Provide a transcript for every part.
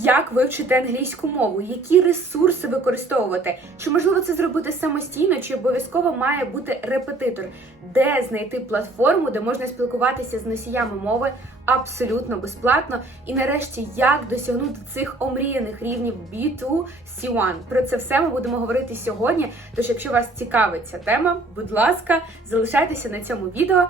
Як вивчити англійську мову, які ресурси використовувати? Чи можливо це зробити самостійно, чи обов'язково має бути репетитор? Де знайти платформу, де можна спілкуватися з носіями мови абсолютно безплатно? І нарешті, як досягнути цих омріяних рівнів B2 C1? Про це все ми будемо говорити сьогодні. Тож, якщо вас цікавить ця тема, будь ласка, залишайтеся на цьому відео.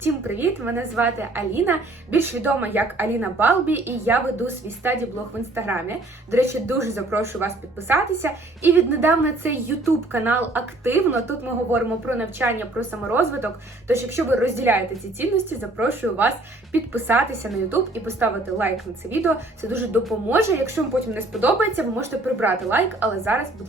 Всім привіт! Мене звати Аліна, більш відома як Аліна Балбі, і я веду свій стаді блог в інстаграмі. До речі, дуже запрошую вас підписатися. І віднедавна цей YouTube канал активно. Тут ми говоримо про навчання, про саморозвиток. Тож, якщо ви розділяєте ці цінності, запрошую вас підписатися на YouTube і поставити лайк на це відео. Це дуже допоможе. Якщо вам потім не сподобається, ви можете прибрати лайк, але зараз, будь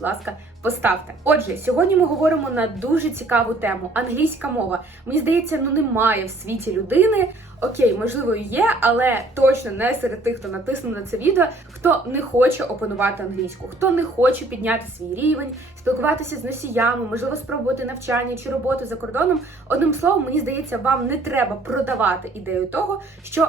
ласка, поставте. Отже, сьогодні ми говоримо на дуже цікаву тему англійська мова. Мені здається, ну немає в світі людини. Окей, можливо, є, але точно не серед тих, хто натиснув на це відео, хто не хоче опанувати англійську, хто не хоче підняти свій рівень, спілкуватися з носіями, можливо, спробувати навчання чи роботу за кордоном. Одним словом, мені здається, вам не треба продавати ідею того, що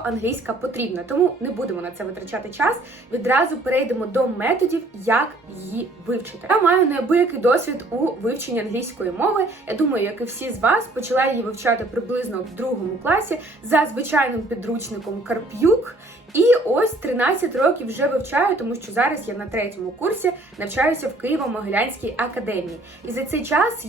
англійська потрібна. Тому не будемо на це витрачати час. Відразу перейдемо до методів, як її вивчити. Я маю неабиякий досвід у вивченні англійської мови. Я думаю, як і всі з вас, почала її вивчати приблизно в другому класі за звичайним підручником Карп'юк. І ось 13 років вже вивчаю, тому що зараз я на третьому курсі навчаюся в Києво-Могилянській академії. І за цей час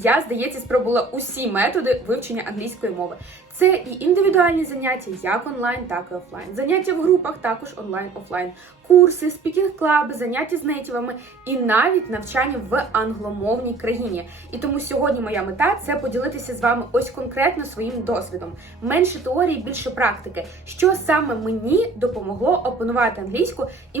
я, здається, спробувала усі методи вивчення англійської мови. Це і індивідуальні заняття, як онлайн, так і офлайн. Заняття в групах також онлайн, офлайн, курси, спікінг-клаби, заняття з нейтівами і навіть навчання в англомовній країні. І тому сьогодні моя мета це поділитися з вами ось конкретно своїм досвідом. Менше теорії, більше практики. Що саме мені допомогло опанувати англійську і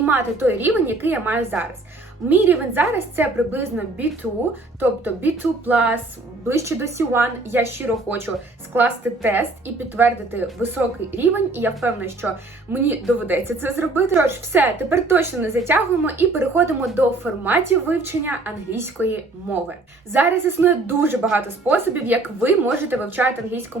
мати той рівень, який я маю зараз. Мій рівень зараз це приблизно B2, тобто B2+, ближче до C1. Я щиро хочу скласти тест і підтвердити високий рівень, і я впевнена, що мені доведеться це зробити. Тож, все, тепер точно не затягуємо і переходимо до форматів вивчення англійської мови. Зараз існує дуже багато способів, як ви можете вивчати англійську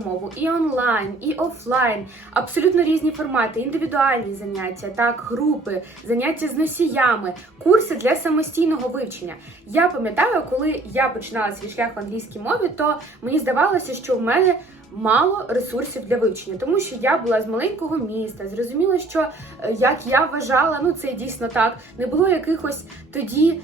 мову і онлайн, і офлайн, абсолютно різні формати, індивідуальні заняття, так, групи, заняття з носіями, курси для самостійного вивчення. Я пам'ятаю, коли я починала свій шлях в англійській мові, то мені здавалося, що в мене мало ресурсів для вивчення, тому що я була з маленького міста. Зрозуміло, що е, як я вважала, ну це дійсно так. Не було якихось тоді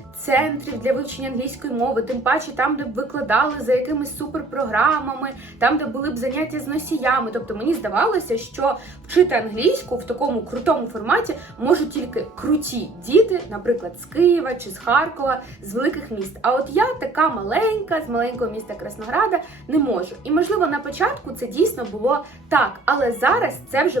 центрів для вивчення англійської мови, тим паче там, де б викладали за якимись суперпрограмами, там, де були б заняття з носіями. Тобто мені здавалося, що вчити англійську в такому крутому форматі можуть тільки круті діти, наприклад, з Києва чи з Харкова, з великих міст. А от я така маленька, з маленького міста Краснограда, не можу. І можливо на початку це дійсно було так, але зараз це вже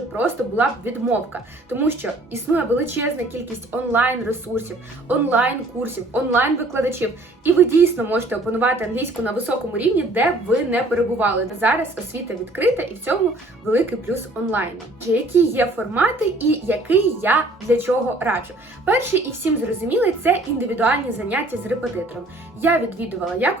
просто була б відмовка, тому що існує величезна кількість онлайн ресурсів, онлайн курсів, онлайн викладачів, і ви дійсно можете опанувати англійську на високому рівні, де б ви не перебували. Зараз освіта відкрита, і в цьому великий плюс онлайну. Які є формати, і який я для чого раджу? Перший і всім зрозумілий це індивідуальні заняття з репетитором. Я відвідувала як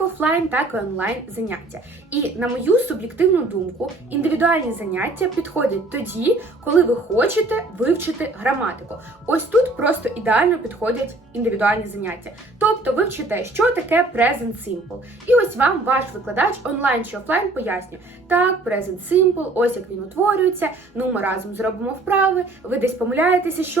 офлайн, так і онлайн заняття. І на мою суб'єктивну думку, індивідуальні заняття підходять тоді, коли ви хочете вивчити граматику. Ось тут просто ідеально підходять індивідуальні заняття. Тобто ви вчите, що таке present simple. І ось вам ваш викладач онлайн чи офлайн пояснює. Так, present simple, ось як він утворюється. Ну, ми разом зробимо вправи. Ви десь помиляєтеся, що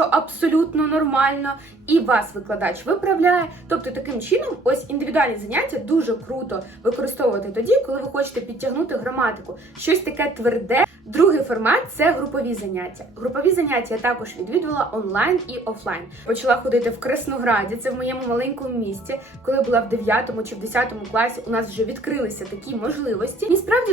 абсолютно нормально, і вас викладач виправляє. Тобто, таким чином, ось індивідуальні заняття дуже круто використовувати тоді, коли ви хочете підтягнути граматику, щось таке тверде. Другий формат це групові заняття. Групові заняття я також відвідувала онлайн і офлайн. Почала ходити в Краснограді, це в моєму маленькому місті. Коли була в 9 чи в 10 класі, у нас вже відкрилися такі можливості. Мені справді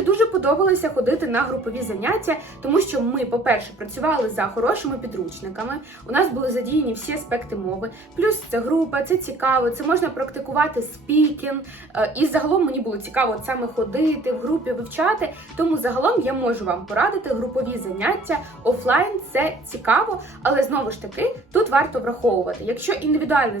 дуже подобалося ходити на групові заняття, тому що ми, по-перше, працювали за хорошими підручниками. У нас були задіяні всі аспекти мови. Плюс це група, це цікаво, це можна практикувати спікінг. Е, І загалом мені було цікаво саме ходити в групі, вивчати. Тому загалом я можу вам порадити порадити групові заняття офлайн це цікаво, але знову ж таки тут варто враховувати. Якщо індивідуальне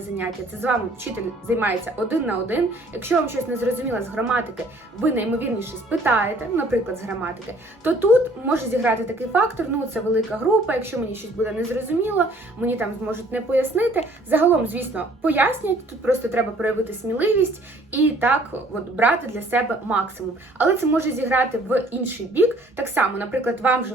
заняття, це з вами вчитель займається один на один. Якщо вам щось не зрозуміло з граматики, ви найімовірніше спитаєте, наприклад, з граматики, то тут може зіграти такий фактор. Ну це велика група. Якщо мені щось буде незрозуміло, мені там зможуть не пояснити. Загалом, звісно, пояснять. Тут просто треба проявити сміливість і так от брати для себе максимум. Але це може зіграти в інший бік. Так само, наприклад, вам вже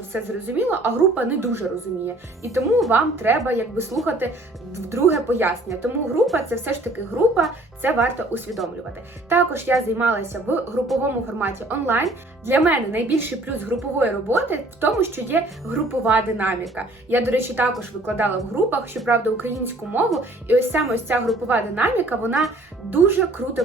все зрозуміло, а група не дуже розуміє. І тому вам треба якби слухати вдруге пояснення. Тому група це все ж таки група, це варто усвідомлювати. Також я займалася в груповому форматі онлайн. Для мене найбільший плюс групової роботи в тому, що є групова динаміка. Я, до речі, також викладала в групах, щоправда, українську мову, і ось саме ось ця групова динаміка вона дуже круто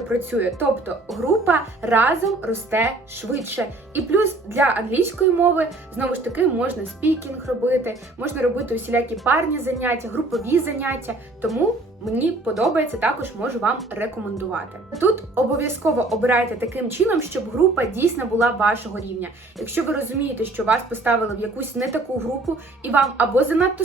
працює. Тобто група разом росте швидше. І плюс для англійської мови знову ж таки можна спікінг робити, можна робити усілякі парні заняття, групові заняття. Тому мені подобається, також можу вам рекомендувати. Тут обов'язково обирайте таким чином, щоб група дійсно була вашого рівня. Якщо ви розумієте, що вас поставили в якусь не таку групу, і вам або занадто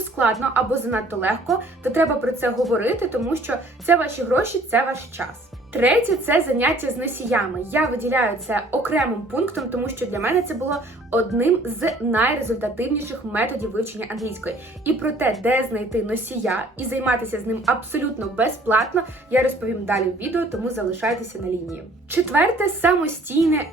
складно, або занадто легко, то треба про це говорити, тому що це ваші гроші, це ваш час. Третє це заняття з носіями. Я виділяю це окремим пунктом, тому що для мене це було одним з найрезультативніших методів вивчення англійської. І про те, де знайти носія і займатися з ним абсолютно безплатно, я розповім далі в відео, тому залишайтеся на лінії. Четверте самостійне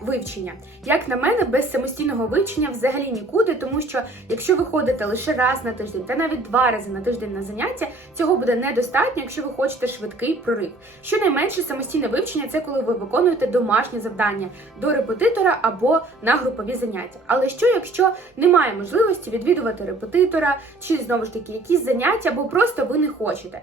вивчення. Як на мене, без самостійного вивчення взагалі нікуди, тому що якщо ви ходите лише раз на тиждень та навіть два рази на тиждень на заняття, цього буде недостатньо, якщо ви хочете швидкий прорив. Щонайменше самостійне вивчення це коли ви виконуєте домашнє завдання до репетитора або на групові заняття. Але що, якщо немає можливості відвідувати репетитора, чи знову ж таки якісь заняття, або просто ви не хочете?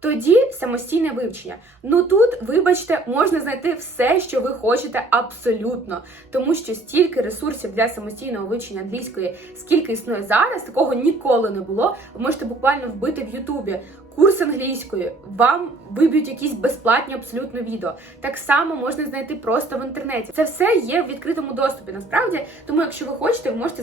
Тоді самостійне вивчення. Ну тут, вибачте, можна знайти все, що ви хочете абсолютно, тому що стільки ресурсів для самостійного вивчення англійської, скільки існує зараз, такого ніколи не було. Ви можете буквально вбити в Ютубі. Курс англійської вам виб'ють якісь безплатні абсолютно відео. Так само можна знайти просто в інтернеті. Це все є в відкритому доступі. Насправді, тому якщо ви хочете, ви можете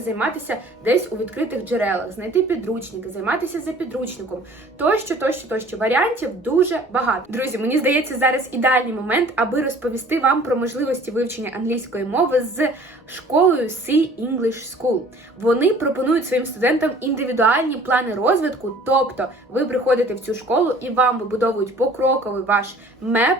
займатися десь у відкритих джерелах, знайти підручники, займатися за підручником, тощо, тощо, тощо. Варіантів дуже багато. Друзі, мені здається, зараз ідеальний момент, аби розповісти вам про можливості вивчення англійської мови з школою C English School. Вони пропонують своїм студентам індивідуальні плани розвитку, тобто ви приходите в цю школу і вам вибудовують покроковий ваш меп,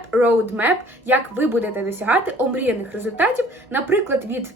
roadmap, як ви будете досягати омріяних результатів, наприклад, від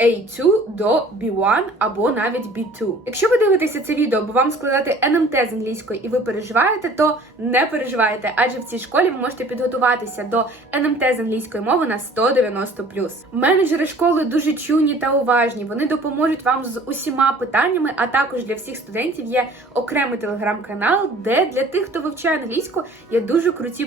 A2 до B1 або навіть B2. Якщо ви дивитеся це відео, бо вам складати НМТ з англійської і ви переживаєте, то не переживайте, адже в цій школі ви можете підготуватися до НМТ з англійської мови на 190+. Менеджери школи дуже чуйні та уважні. Вони допоможуть вам з усіма питаннями, а також для всіх студентів є окремий телеграм-канал, де для тих, хто вивчає англійську, є дуже круті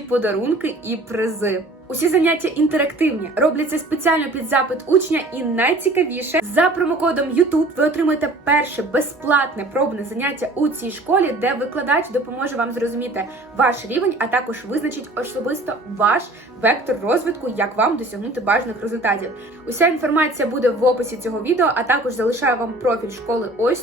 подарунки і призи. Усі заняття інтерактивні, робляться спеціально під запит учня, і найцікавіше за промокодом YouTube ви отримаєте перше безплатне пробне заняття у цій школі, де викладач допоможе вам зрозуміти ваш рівень, а також визначить особисто ваш вектор розвитку, як вам досягнути бажаних результатів. Уся інформація буде в описі цього відео, а також залишаю вам профіль школи ось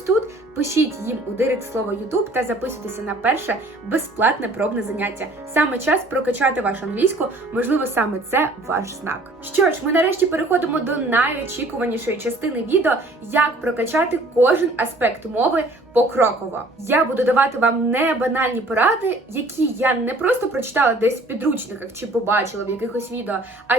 тут. Пишіть їм у директ слово YouTube та записуйтеся на перше безплатне пробне заняття. Саме час прокачати вашу англійську, можливо, саме це ваш знак. Що ж, ми нарешті переходимо до найочікуванішої частини відео, як прокачати кожен аспект мови покроково. Я буду давати вам не банальні поради, які я не просто прочитала десь в підручниках чи побачила в якихось відео, а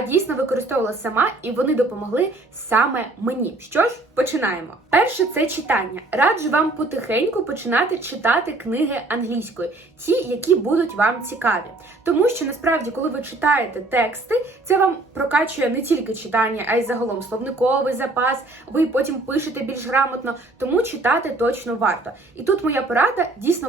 дійсно використовувала сама, і вони допомогли саме мені. Що ж, починаємо. Перше це читання. Раджу вам потихеньку починати читати книги англійською, ті, які будуть вам цікаві. Тому що насправді, коли ви читаєте тексти, це вам прокачує не тільки читання, а й загалом словниковий запас. Ви потім пишете більш грамотно, тому читати точно варто. І тут моя порада: дійсно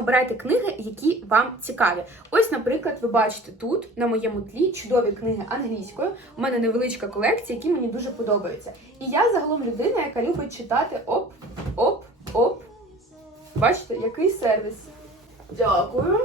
обирайте книги, які вам цікаві. Ось, наприклад, ви бачите тут на моєму тлі чудові книги англійською. У мене невеличка колекція, які мені дуже подобаються. І я загалом людина, яка любить читати оп, оп, оп. Бачите, який сервіс. Дякую.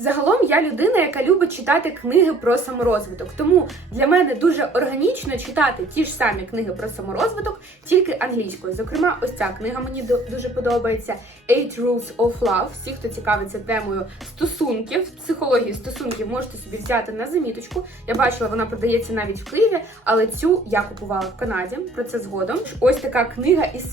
Загалом я людина, яка любить читати книги про саморозвиток. Тому для мене дуже органічно читати ті ж самі книги про саморозвиток, тільки англійською. Зокрема, ось ця книга мені дуже подобається Eight Rules of Love. Всі, хто цікавиться темою стосунків, психології стосунків, можете собі взяти на заміточку. Я бачила, вона продається навіть в Києві, але цю я купувала в Канаді. Про це згодом. Ось така книга із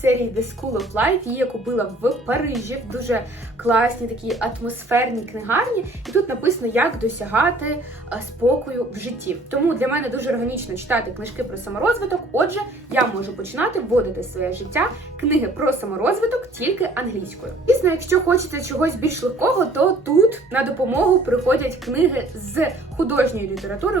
серії The School of Life. Її я купила в Парижі в дуже класній такій атмосферній книгарні. І тут написано, як досягати е, спокою в житті. Тому для мене дуже органічно читати книжки про саморозвиток. Отже, я можу починати вводити своє життя книги про саморозвиток тільки англійською. Звісно, якщо хочеться чогось більш легкого, то тут на допомогу приходять книги з художньої літератури.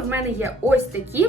В мене є ось такі.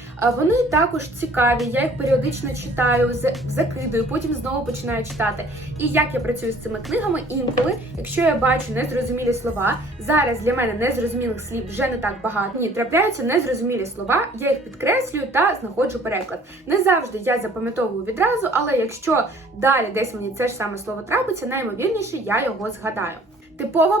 Вони також цікаві. Я їх періодично читаю, закидую, потім знову починаю читати. І як я працюю з цими книгами, інколи, якщо я бачу незрозумілі слова, зараз для мене незрозумілих слів вже не так багато. Ні, трапляються незрозумілі слова, я їх підкреслюю та знаходжу переклад. Не завжди я запам'ятовую відразу, але якщо далі десь мені це ж саме слово трапиться, найімовірніше я його згадаю. Типова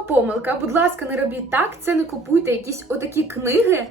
помилка, будь ласка, не робіть так. Це не купуйте якісь отакі книги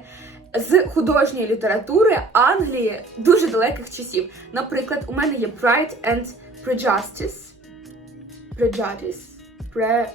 з художньої літератури Англії дуже далеких часів. Наприклад, у мене є Pride and Prejudice. Prejudice. Pre...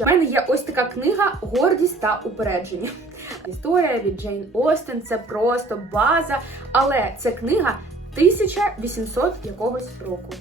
У мене є ось така книга Гордість та упередження. Історія від Джейн Остен це просто база, але це книга 1800 якогось року.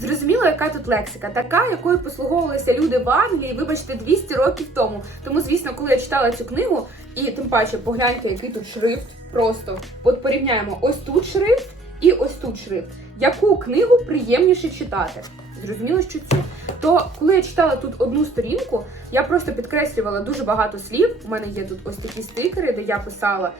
Зрозуміло, яка тут лексика, така, якою послуговувалися люди в Англії, вибачте, 200 років тому. Тому, звісно, коли я читала цю книгу, і тим паче погляньте, який тут шрифт. Просто от порівняємо ось тут шрифт і ось тут шрифт. Яку книгу приємніше читати? Зрозуміло, що цю. То коли я читала тут одну сторінку, я просто підкреслювала дуже багато слів. У мене є тут ось такі стикери, де я писала,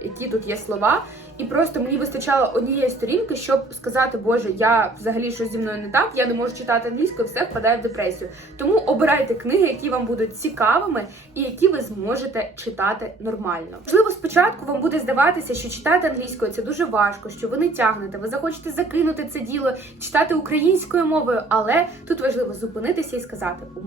які тут є слова. І просто мені вистачало однієї сторінки, щоб сказати, Боже, я взагалі щось зі мною не так, я не можу читати англійською, все впадає в депресію. Тому обирайте книги, які вам будуть цікавими і які ви зможете читати нормально. Можливо, спочатку вам буде здаватися, що читати англійською це дуже важко, що ви не тягнете, ви захочете закинути це діло, читати українською мовою, але тут важливо зупинитися і сказати: у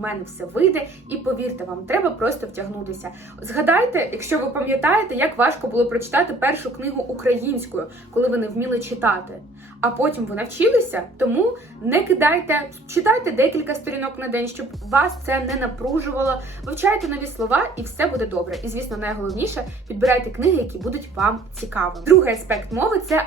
мене все вийде, і повірте, вам треба просто втягнутися. Згадайте, якщо ви пам'ятаєте, як важко було прочитати першу книгу українською, коли ви не вміли читати. А потім ви навчилися, тому не кидайте, читайте декілька сторінок на день, щоб вас це не напружувало. Вивчайте нові слова, і все буде добре. І звісно, найголовніше підбирайте книги, які будуть вам цікавими. Другий аспект мови це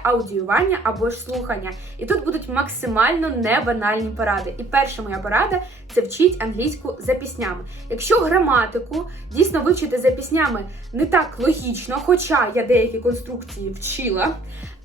аудіювання або ж слухання. І тут будуть максимально небанальні поради. І перша моя порада це вчіть англійську за піснями. Якщо граматику дійсно вивчити за піснями не так логічно, хоча я деякі конструкції вчила.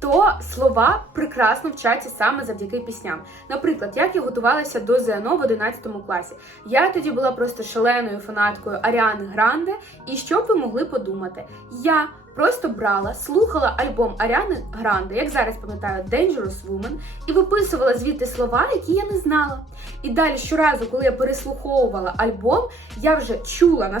То слова прекрасно вчаться саме завдяки пісням. Наприклад, як я готувалася до ЗНО в 11 класі. Я тоді була просто шаленою фанаткою Аріани Гранде. І що б ви могли подумати? Я просто брала, слухала альбом Аріани Гранде, як зараз пам'ятаю, Dangerous Woman, і виписувала звідти слова, які я не знала. І далі щоразу, коли я переслуховувала альбом, я вже чула на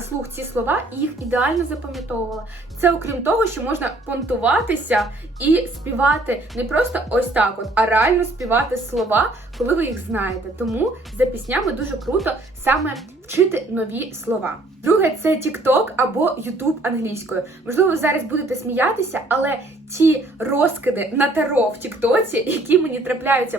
слух ці слова і їх ідеально запам'ятовувала. Це окрім того, що можна понтуватися і співати не просто ось так, от, а реально співати слова, коли ви їх знаєте. Тому за піснями дуже круто саме вчити нові слова. Друге, це TikTok або YouTube англійською. Можливо, ви зараз будете сміятися, але ті розкиди на таро в Тіктоці, які мені трапляються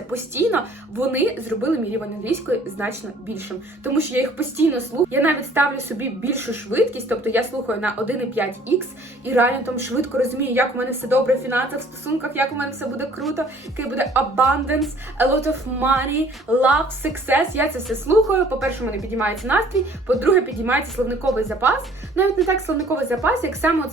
постійно, вони зробили мій рівень англійської значно більшим, тому що я їх постійно слухаю. Я навіть ставлю собі більшу швидкість, тобто я слухаю на 1,5x і реально там швидко розумію, як у мене все добре в фінансах, в стосунках, як у мене все буде круто, який буде abundance, a lot of money, love, success. Я це все слухаю. По-перше, мене підіймається настрій. По-друге, підіймається словниковий запас. Навіть не так словниковий запас, як саме от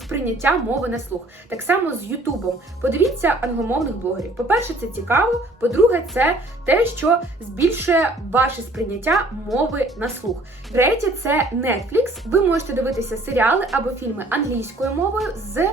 сприйняття мови на слух. Так само з Ютубом. Подивіться англомовних блогерів. По-перше, це цікаво. По-друге, це те, що збільшує ваше сприйняття мови на слух. Третє це Netflix. Ви можете дивитися серіали або фільми англійською мовою з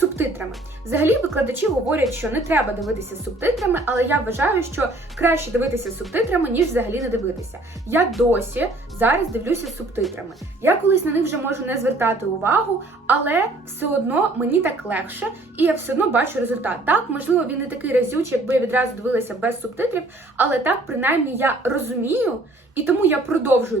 субтитрами. Взагалі, викладачі говорять, що не треба дивитися субтитрами, але я вважаю, що краще дивитися субтитрами, ніж взагалі не дивитися. Я досі зараз дивлюся субтитрами. Я колись на них вже можу не звертати увагу, але все одно мені так легше, і я все одно бачу результат. Так, можливо, він не такий разючий, якби я відразу дивилася без субтитрів, але так, принаймні, я розумію. І тому я продовжую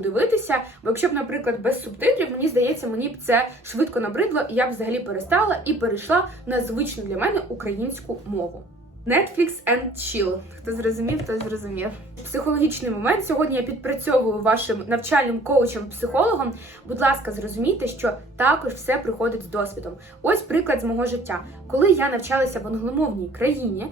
дивитися, бо якщо б, наприклад, без субтитрів, мені здається, мені б це швидко набридло, і я б взагалі перестала і перейшла на звичну для мене українську мову. Netflix and chill. Хто зрозумів, той зрозумів. Психологічний момент. Сьогодні я підпрацьовую вашим навчальним коучем, психологом. Будь ласка, зрозумійте, що також все приходить з досвідом. Ось приклад з мого життя. Коли я навчалася в англомовній країні,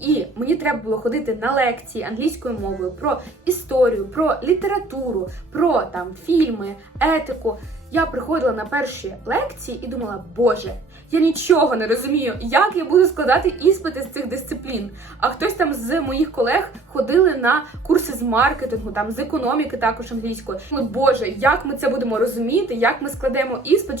і мені треба було ходити на лекції англійською мовою про історію, про літературу, про там фільми, етику. Я приходила на перші лекції і думала, боже, я нічого не розумію, як я буду складати іспити з цих дисциплін. А хтось там з моїх колег ходили на курси з маркетингу, там з економіки, також англійської. Боже, як ми це будемо розуміти, як ми складемо іспит,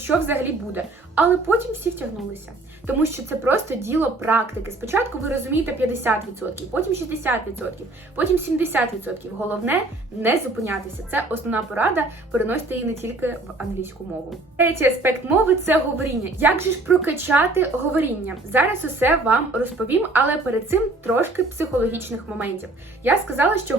що взагалі буде. Але потім всі втягнулися, тому що це просто діло практики. Спочатку ви розумієте 50%, потім 60%, потім 70%. Головне не зупинятися. Це основна порада. Переносити її не тільки в англійську мову. Третій аспект мови це говоріння. Як же ж прокачати говоріння? Зараз усе вам розповім, але перед цим трошки психологічних моментів. Я сказала, що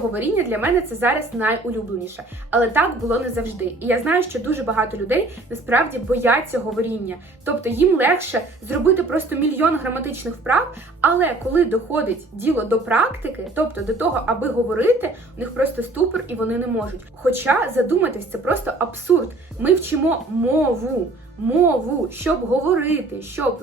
говоріння для мене це зараз найулюбленіше, але так було не завжди. І я знаю, що дуже багато людей насправді бояться говоріння, тобто їм легше зробити просто мільйон граматичних вправ. Але коли доходить діло до практики, тобто до того, аби говорити, у них просто ступор і вони не можуть. Хоча задуматись, це просто абсурд. Ми вчимо мову. Мову, щоб говорити, щоб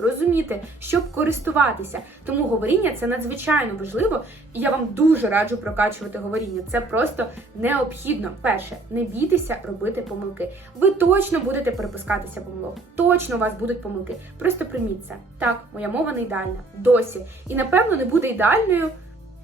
розуміти, щоб користуватися. Тому говоріння це надзвичайно важливо, і я вам дуже раджу прокачувати говоріння. Це просто необхідно. Перше, не бійтеся робити помилки. Ви точно будете перепускатися помилок. Точно у вас будуть помилки. Просто прийміть це. Так, моя мова не ідеальна. Досі. І напевно не буде ідеальною.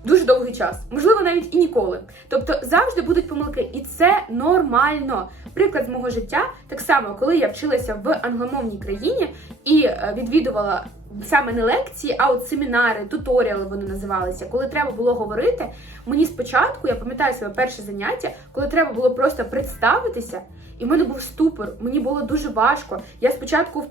Дуже довгий час, можливо, навіть і ніколи. Тобто завжди будуть помилки, і це нормально. Приклад з мого життя так само, коли я вчилася в англомовній країні і е, відвідувала саме не лекції, а от семінари, туторіали вони називалися. Коли треба було говорити, мені спочатку, я пам'ятаю своє перше заняття, коли треба було просто представитися. І в мене був ступор, мені було дуже важко. Я спочатку в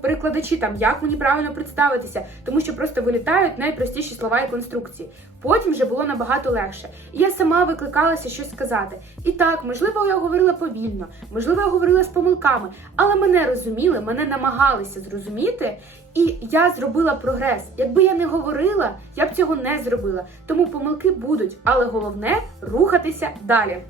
перекладачі там, як мені правильно представитися, тому що просто вилітають найпростіші слова і конструкції. Потім вже було набагато легше. І я сама викликалася щось сказати. І так, можливо, я говорила повільно, можливо, я говорила з помилками, але мене розуміли, мене намагалися зрозуміти. І я зробила прогрес. Якби я не говорила, я б цього не зробила. Тому помилки будуть, але головне рухатися далі.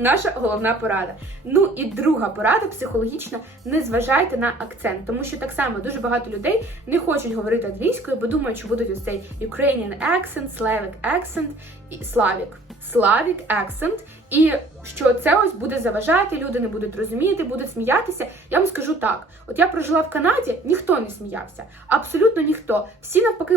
Наша головна порада. Ну і друга порада психологічна: не зважайте на акцент, тому що так само дуже багато людей не хочуть говорити англійською, бо думають, що будуть ось цей Ukrainian accent, Slavic accent і Slavic. Slavic accent, і що це ось буде заважати, люди не будуть розуміти, будуть сміятися. Я вам скажу так: от я прожила в Канаді, ніхто не сміявся, абсолютно ніхто. Всі навпаки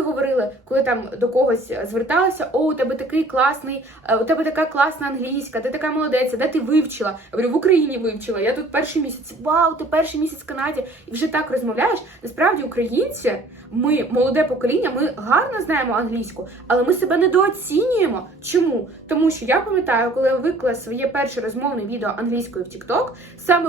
говорили, коли там до когось зверталися: о, у тебе такий класний, е, у тебе така класна англійська, ти така молодець, де ти вивчила? Я говорю, в Україні вивчила. Я тут перший місяць. Вау, ти перший місяць в Канаді, і вже так розмовляєш. Насправді, українці, ми молоде покоління, ми гарно знаємо англійську, але ми себе недооцінюємо. Чому? Тому що я пам'ятаю, коли я виклала своє перше розмовне відео англійською в TikTok, саме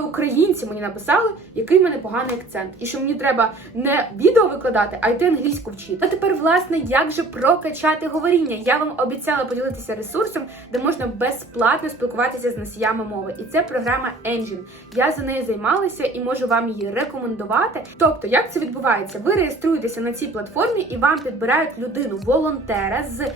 українці мені написали, який в мене поганий акцент, і що мені треба не відео викладати, а йти англійську вчити. А тепер, власне, як же прокачати говоріння? Я вам обіцяла поділитися ресурсом, де можна безплатно спілкуватися з носіями мови. І це програма Engine. Я за нею займалася і можу вам її рекомендувати. Тобто, як це відбувається? Ви реєструєтеся на цій платформі і вам підбирають людину, волонтера з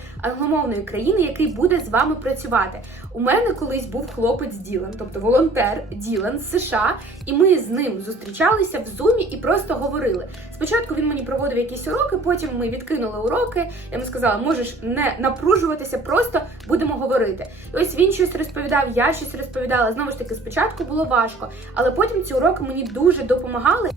англомовної країни, який буде з вами працювати. У мене колись був хлопець Ділан, тобто волонтер Ділан з США, і ми з ним зустрічалися в зумі і просто говорили. Спочатку він мені проводив якісь уроки, потім ми відкинули уроки. Я йому сказала, можеш не напружуватися, просто будемо говорити. І ось він щось розповідав, я щось розповідала. Знову ж таки, спочатку було важко, але потім ці уроки мені дуже допомагали.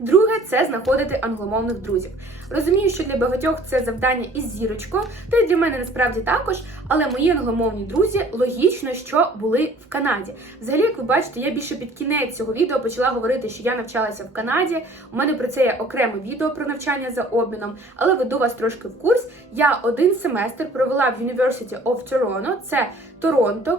Друге це знаходити англомовних друзів. Розумію, що для багатьох це завдання із зірочкою, та й для мене насправді також. Але мої англомовні друзі логічно, що були в Канаді. Взагалі, як ви бачите, я більше під кінець цього відео почала говорити, що я навчалася в Канаді. У мене про це є окреме відео про навчання за обміном, але веду вас трошки в курс. Я один семестр провела в University of Toronto, це Торонто,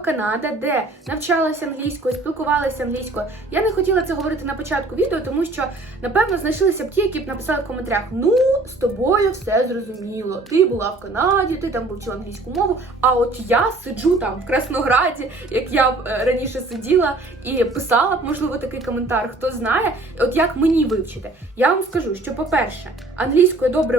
Канада, де навчалася англійською, спілкувалася англійською. Я не хотіла це говорити на початку відео, тому що напевно знайшлися б ті, які б написали в коментарях: Ну, з тобою все зрозуміло. Ти була в Канаді, ти там вивчила англійську мову. А от я сиджу там в Краснограді, як я б е, раніше сиділа і писала б, можливо, такий коментар. Хто знає, от як мені вивчити? Я вам скажу, що по-перше, англійську я добре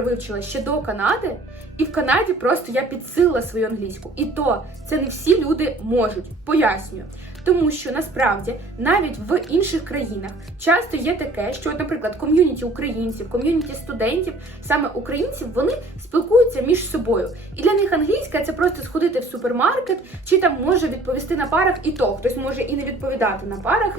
вивчила ще до Канади, і в Канаді просто я підсилила свою англійську. І то це не всі люди можуть. Пояснюю. Тому що насправді навіть в інших країнах часто є таке, що, наприклад, ком'юніті українців, ком'юніті студентів, саме українців, вони спілкуються між собою. І для них англійська це просто сходити в супермаркет, чи там може відповісти на парах, і то хтось може і не відповідати на парах,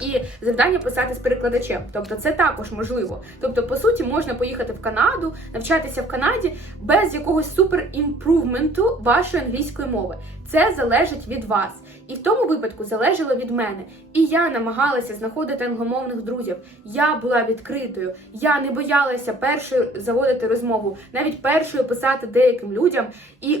і завдання писати з перекладачем. Тобто це також можливо. Тобто, по суті, можна поїхати в Канаду, навчатися в Канаді без якогось супер імпрувменту вашої англійської мови. Це залежить від вас. І в тому випадку залежало від мене. І я намагалася знаходити англомовних друзів. Я була відкритою. Я не боялася першою заводити розмову, навіть першою писати деяким людям і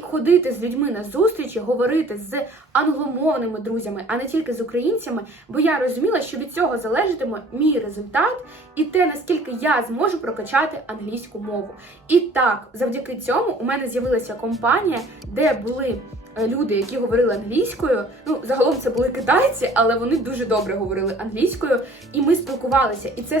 ходити з людьми на зустрічі, говорити з англомовними друзями, а не тільки з українцями. Бо я розуміла, що від цього залежатиме мій результат і те, наскільки я зможу прокачати англійську мову. І так, завдяки цьому у мене з'явилася компанія, де були люди, які говорили англійською. Ну, загалом це були китайці, але вони дуже добре говорили англійською. І ми спілкувалися. І це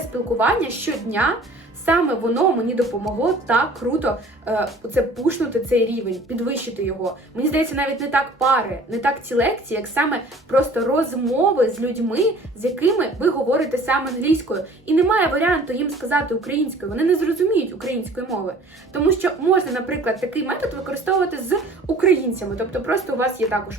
спілкування щодня. Саме воно мені допомогло так круто е, це пушнути цей рівень, підвищити його. Мені здається, навіть не так пари, не так ці лекції, як саме просто розмови з людьми, з якими ви говорите саме англійською. І немає варіанту їм сказати українською. Вони не зрозуміють української мови. Тому що можна, наприклад, такий метод використовувати з українцями. Тобто, просто у вас є також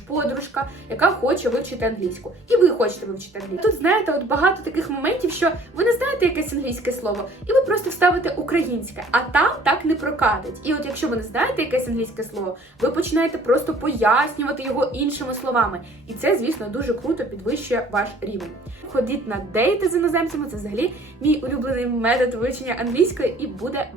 подружка, яка хоче вивчити англійську, і ви хочете вивчити англійську. Тут знаєте, от багато таких моментів, що ви не знаєте якесь англійське слово, і ви просто вставите українське, а там так не прокатить. І от якщо ви не знаєте якесь англійське слово, ви починаєте просто пояснювати його іншими словами. І це, звісно, дуже круто підвищує ваш рівень. Ходіть на дейти з іноземцями, це взагалі мій улюблений метод вивчення англійської, і буде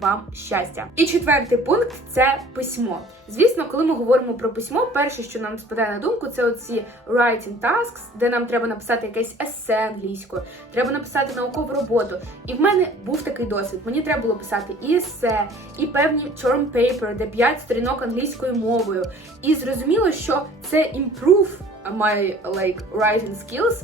вам щастя. І четвертий пункт це письмо. Звісно, коли ми говоримо про письмо, перше, що нам спадає на думку, це оці writing tasks, де нам треба написати якесь есе англійською, треба написати наукову роботу. І в мене був такий досвід. Мені треба було писати і есе, і певні term paper, де 5 сторінок англійською мовою. І зрозуміло, що це improve my like writing skills,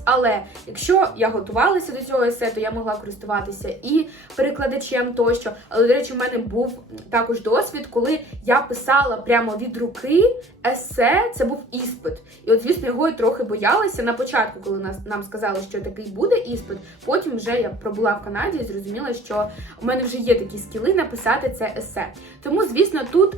але якщо я готувалася до цього есе, то я могла користуватися і перекладачем тощо. Але, до речі, в мене був також досвід, коли я писала прямо від руки есе, це був іспит. І от, звісно, його я трохи боялася на початку, коли нас нам сказали, що такий буде іспит. Потім вже я пробула в Канаді і зрозуміла, що у мене вже є такі скіли написати це есе. Тому, звісно, тут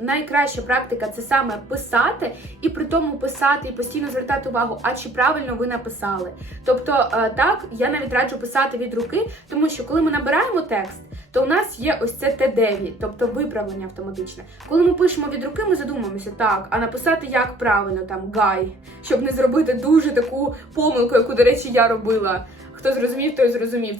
найкраща практика це саме писати, і при тому писати і постійно звертати увагу, а чи правильно ви написали. Тобто, е, так, я навіть раджу писати від руки, тому що коли ми набираємо текст, то у нас є ось це Т9, тобто виправлення автоматичне. Коли ми пишемо від руки, ми задумуємося, так, а написати як правильно, там гай, щоб не зробити дуже таку помилку, яку, до речі, я робила. Хто зрозумів, той зрозумів.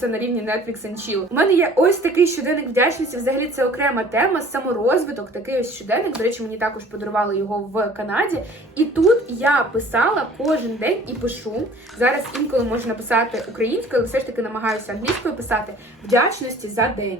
Це на рівні Netflix and Chill. У мене є ось такий щоденник вдячності. Взагалі це окрема тема, саморозвиток. Такий ось щоденник. До речі, мені також подарували його в Канаді. І тут я писала кожен день і пишу. Зараз інколи можу написати українською, але все ж таки намагаюся англійською писати вдячності за день.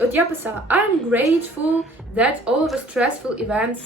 І от я писала I'm grateful that all the stressful events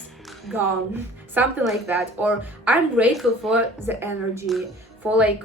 gone. Something like that. Or I'm grateful for the energy, for like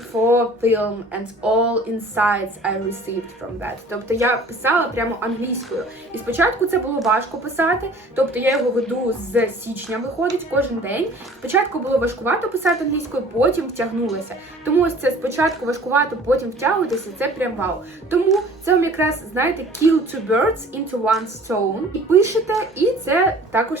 for film and all insights I received from that. Тобто я писала прямо англійською. І спочатку це було важко писати, тобто я його веду з січня, виходить кожен день. Спочатку було важкувато писати англійською, потім втягнулася. Тому ось це спочатку важкувато, потім втягуватися, це прям вау. Тому це вам якраз, знаєте, kill two birds into one stone. І пишете, і це також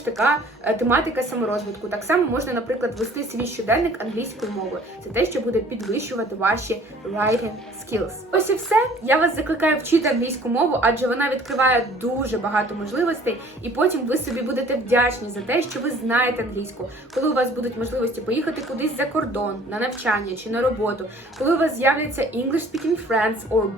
така е, тематика саморозвитку. Так само можна, наприклад, вести свій щоденник англійською мовою. Це те, що буде підвищувати ваші writing skills. Ось і все. Я вас закликаю вчити англійську мову, адже вона відкриває дуже багато можливостей, і потім ви собі будете вдячні за те, що ви знаєте англійську, коли у вас будуть можливості поїхати кудись за кордон на навчання чи на роботу, коли у вас з'являться English speaking friends or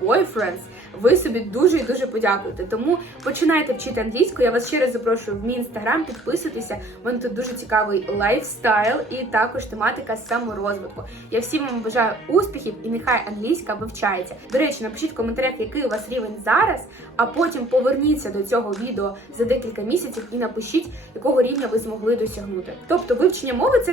boyfriends, ви собі дуже і дуже подякуєте. Тому починайте вчити англійську. Я вас ще раз запрошую в мій інстаграм, підписуйтеся. У мене тут дуже цікавий лайфстайл і також тематика саморозвитку. Я всім вам бажаю успіхів і нехай англійська вивчається. До речі, напишіть в коментарях, який у вас рівень зараз, а потім поверніться до цього відео за декілька місяців і напишіть, якого рівня ви змогли досягнути. Тобто, вивчення мови це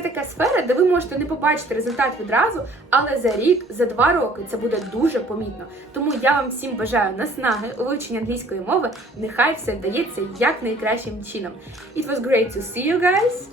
така сфера, де ви можете не побачити результат відразу, але за рік, за два роки це буде дуже помітно. Тому я вам всім бажаю наснаги у вивченні англійської мови. Нехай все вдається як найкращим чином. It was great to see you guys.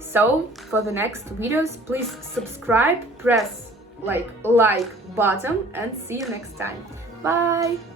So for the next videos, please subscribe, press like like button, and see you next time. Bye.